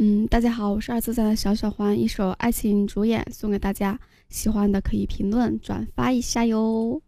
嗯，大家好，我是二次三的小小欢，一首《爱情主演》送给大家，喜欢的可以评论转发一下哟。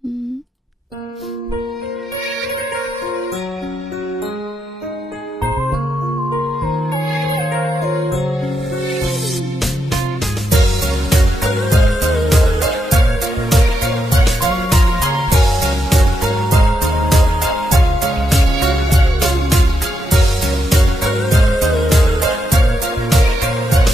嗯。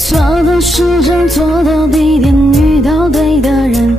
错的时间，错的地点，遇到对的人，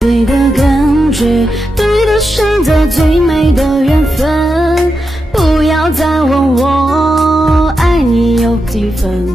对的感觉，对的选择，最美的缘分。不要再问我爱你有几分，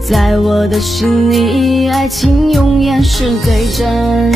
在我的心里，爱情永远是最真。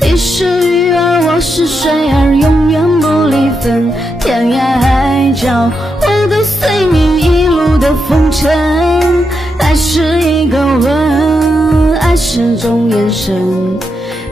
你是鱼儿，我是水儿，永远不离分。天涯海角，我都随你一路的风尘。爱是一个吻，爱是种眼神，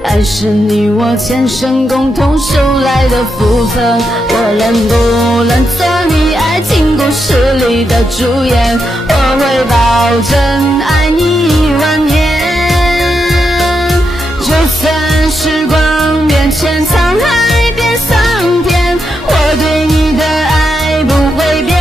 爱是你我前生共同修来的福分。我能不能做你爱情故事里的主演？我会保证爱你一万年。就算时光变迁，沧海变桑田，我对你的爱不会变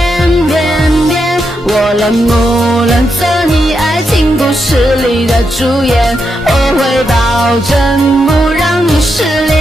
变变。我能不主演，我会保证不让你失恋。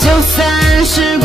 就算时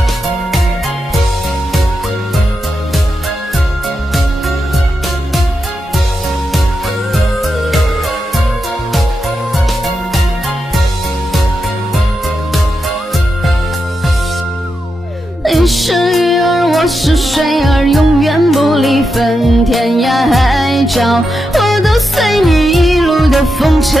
你是鱼儿，我是水儿，永远不离分。天涯海角，我都随你一路的风尘。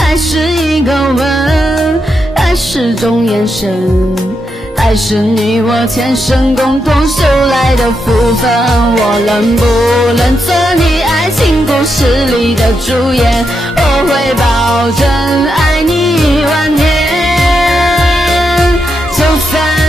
爱是一个吻，爱是种眼神，爱是你我前生共同修来的福分。我能不能做你爱情故事里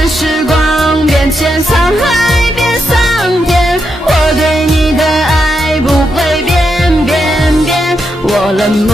时光变迁，沧海变桑田，我对你的爱不会变变变。我能不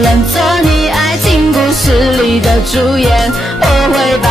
能做你爱情故事里的主演？我会保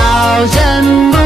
证不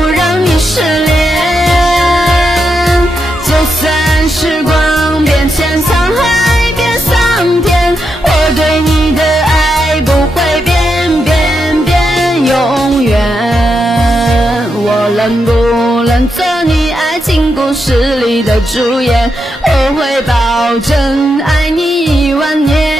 不能做你爱情故事里的主演？我会保证爱你一万年。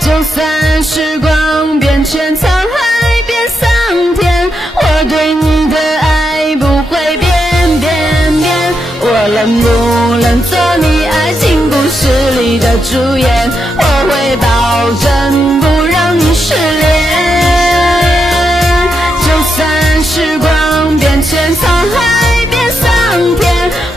就算时光变迁，沧海变桑田，我对你的爱不会变变变。我能不能做你爱情故事里的主演？我会保证不